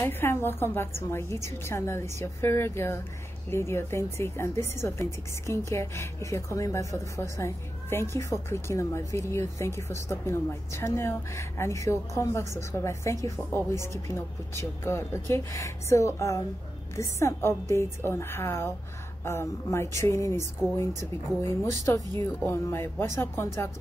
hi fam. Welcome back to my youtube channel. It's your favorite girl lady authentic and this is authentic skincare. If you're coming back for the first time thank you for clicking on my video. Thank you for stopping on my channel. And if you'll come back subscriber thank you for always keeping up with your girl okay? So um this is an update on how um, my training is going to be going. Most of you on my whatsapp contact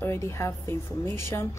already have the information.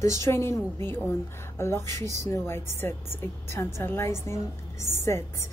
This training will be on a luxury snow white set a tantalizing set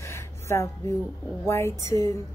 that will whiten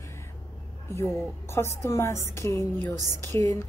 your customer skin your skin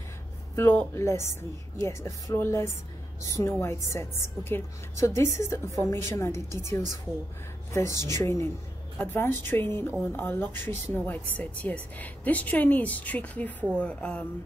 flawlessly. Yes a flawless snow white set. okay? So this is the information and the details for this training advanced training on our luxury snow white set yes. This training is strictly for um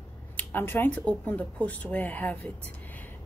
i'm trying to open the post where i have it.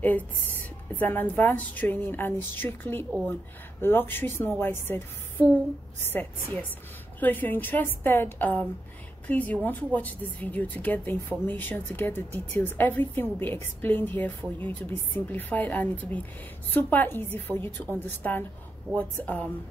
It's it's an advanced training and it's strictly on luxury snow white set full sets yes. So if you're interested um please you want to watch this video to get the information to get the details everything will be explained here for you to be simplified and it will be super easy for you to understand what um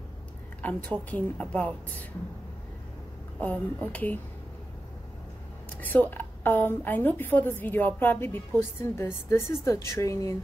I'm talking about um okay. So um I know before this video I'll probably be posting this. This is the training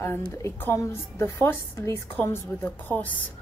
and it comes the first list comes with the course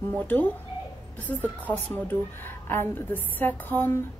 model this is the course model and the second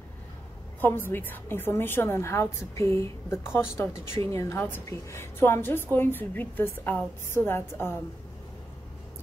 comes with information on how to pay the cost of the training and how to pay. So i'm just going to read this out so that um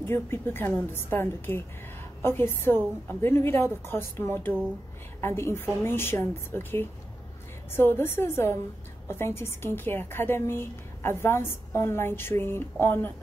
you people can understand okay okay so i'm going to read out the cost model and the informations okay? So this is um authentic skincare academy advanced online training on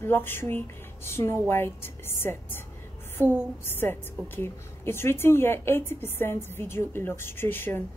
luxury snow white set. Full set okay? It's written here 80 percent video illustration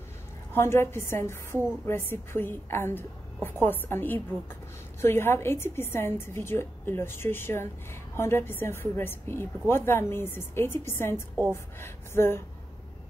100 percent full recipe and of course an ebook. So you have 80 percent video illustration 100% full recipe ebook. What that means is 80% of the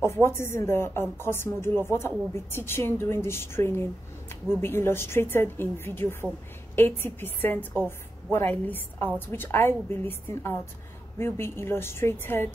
of what is in the um, course module of what I will be teaching during this training will be illustrated in video form. 80% of what I list out which I will be listing out will be illustrated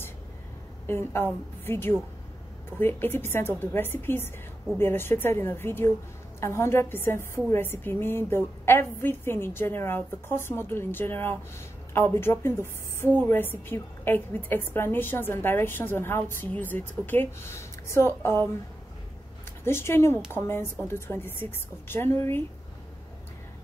in um, video. 80% of the recipes will be illustrated in a video and 100% full recipe meaning the everything in general the course module in general I'll be dropping the full recipe with explanations and directions on how to use it okay? So um this training will commence on the 26th of January.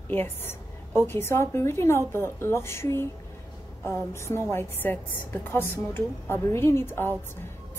Yes. Okay so I'll be reading out the luxury um, Snow White set the cost model I'll be reading it out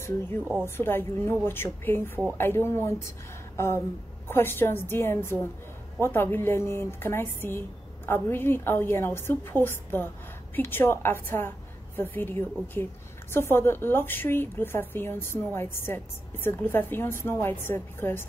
to you all so that you know what you're paying for. I don't want um, questions DMs on what are we learning? Can I see? I'll be reading it out here and I'll still post the picture after the video okay? So for the luxury glutathione snow white set it's a glutathione snow white set because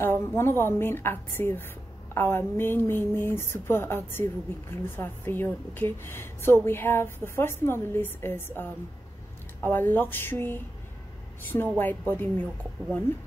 um, one of our main active our main main main super active will be glutathione okay? So we have the first thing on the list is um, our luxury snow white body milk one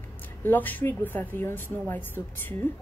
luxury glutathione snow white soap two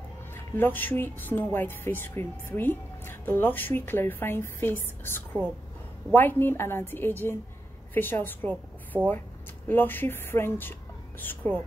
luxury snow white face cream. Three the luxury clarifying face scrub. Whitening and anti-aging facial scrub. Four luxury french scrub.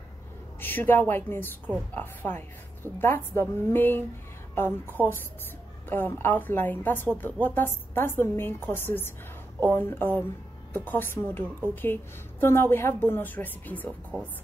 Sugar whitening scrub are five. So that's the main um, cost um, outline. That's what the, what that's that's the main courses on um, the cost model okay? So now we have bonus recipes of course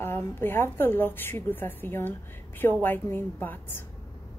um, we have the luxury glutathione pure whitening bath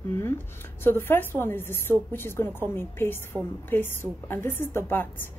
Mm -hmm. So the first one is the soap, which is going to come in paste form, paste soap, and this is the bat.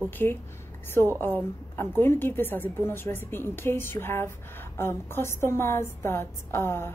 Okay, so um, I'm going to give this as a bonus recipe in case you have um, customers that are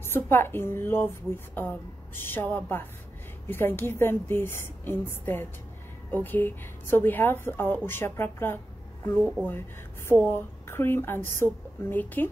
super in love with um, shower bath. You can give them this instead. Okay, so we have our Osha Prapra Glow Oil for cream and soap making.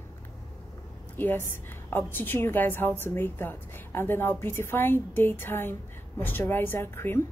Yes, I'll be teaching you guys how to make that. And then our beautifying daytime moisturizer cream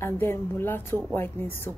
and then mulatto whitening soap.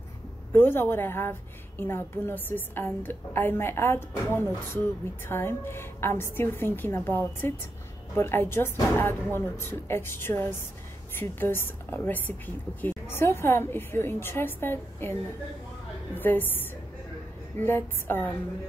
Those are what i have in our bonuses and i might add one or two with time. I'm still thinking about it but i just might add one or two extras to this recipe okay? So um, if you're interested in this let's um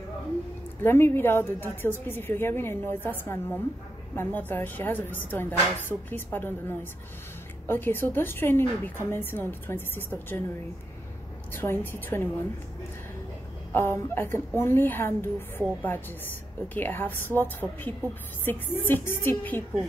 let me read out the details please. If you're hearing a noise that's my mom my mother. She has a visitor in the house so please pardon the noise. Okay so this training will be commencing on the 26th of january 2021 um i can only handle four badges okay? I have slots for people six, 60 people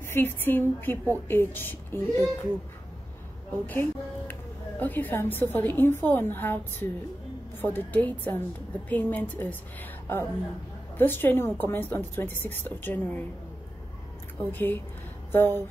15 people each in a group okay? Okay fam so for the info on how to for the dates and the payment is um this training will commence on the 26th of january. Okay? The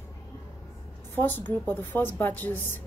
first group or the first batches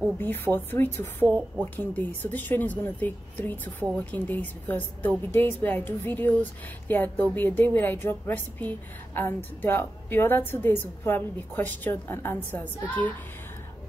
will be for three to four working days. So this training is going to take three to four working days because there will be days where i do videos there there'll be a day where i drop recipe and there the other two days will probably be questions and answers okay?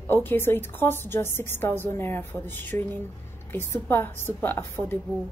Okay so it costs just 6,000 naira for this training a super super affordable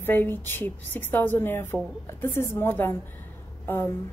very cheap 6,000 naira for this is more than um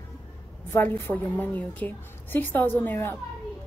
value for your money okay 6,000 naira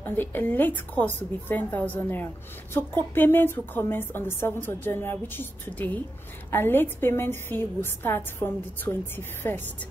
and the late cost will be 10,000 naira. So payments will commence on the 7th of January, which is today, and late payment fee will start from the 21st.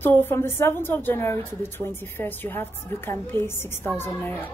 So from the 7th of January to the 21st, you have to, you can pay 6,000 naira.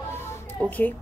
Okay.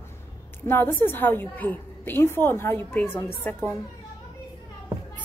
Now this is how you pay. The info on how you pay is on the second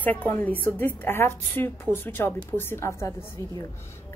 secondly so this i have two posts which i'll be posting after this video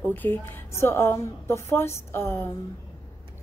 okay? So um the first um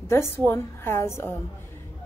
this one has um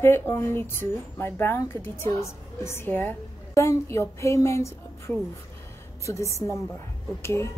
pay only to my bank details is here. Send your payment proof to this number okay?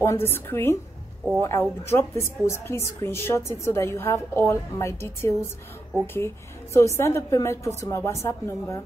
On the screen or i will drop this post please screenshot it so that you have all my details okay? So send the payment proof to my whatsapp number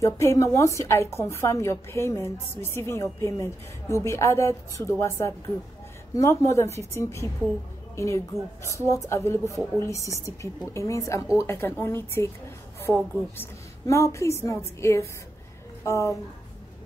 your payment once you, i confirm your payment receiving your payment you'll be added to the whatsapp group. Not more than 15 people in a group. Slot available for only 60 people. It means i'm all i can only take four groups. Now please note if um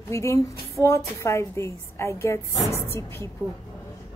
within four to five days i get 60 people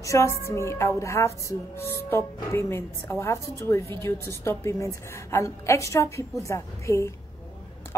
trust me i would have to stop payment. I will have to do a video to stop payment. And extra people that pay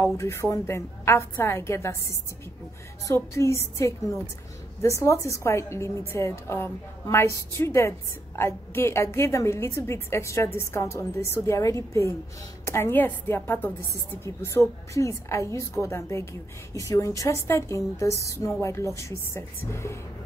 i would refund them after i get that 60 people. So please take note. The slot is quite limited. Um my students i gave i gave them a little bit extra discount on this so they're already paying. And yes they are part of the 60 people. So please i use god and beg you if you're interested in the snow white luxury set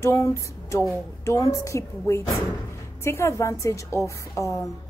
don't door don't keep waiting. Take advantage of um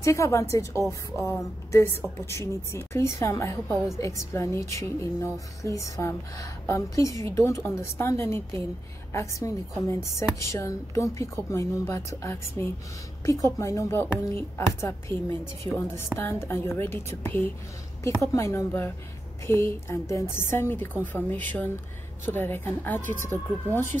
take advantage of um, this opportunity. Please fam i hope i was explanatory enough. Please fam. Um, please if you don't understand anything ask me in the comment section. Don't pick up my number to ask me. Pick up my number only after payment. If you understand and you're ready to pay pick up my number pay and then to send me the confirmation so that I can add you to the group. Once you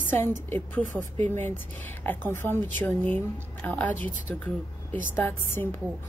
send a proof of payment, I confirm with your name, I'll add you to the group. It's that simple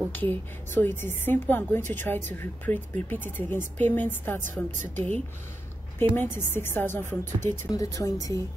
okay? So it is simple. I'm going to try to repeat repeat it again. Payment starts from today. Payment is 6000 from today to the 20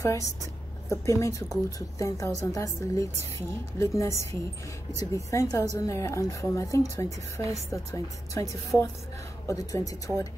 first the payment will go to 10,000 that's the late fee lateness fee. It will be 10,000 naira and from i think 21st or 20 24th or the 23rd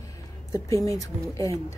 the payment will end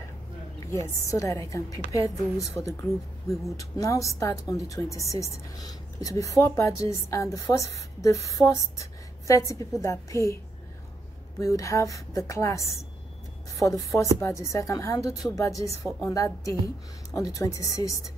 yes so that i can prepare those for the group. We would now start on the 26th it will be four badges and the first the first 30 people that pay we would have the class for the first badges. So i can handle two badges for on that day on the 26th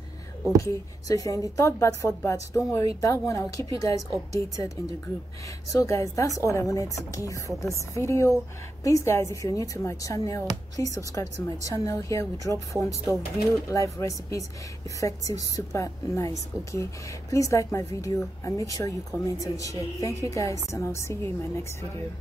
okay so if you're in the third batch fourth batch don't worry that one i'll keep you guys updated in the group. So guys that's all i wanted to give for this video. Please guys if you're new to my channel please subscribe to my channel. Here we drop fun stuff real life recipes effective super nice okay? Please like my video and make sure you comment and share. Thank you guys and i'll see you in my next video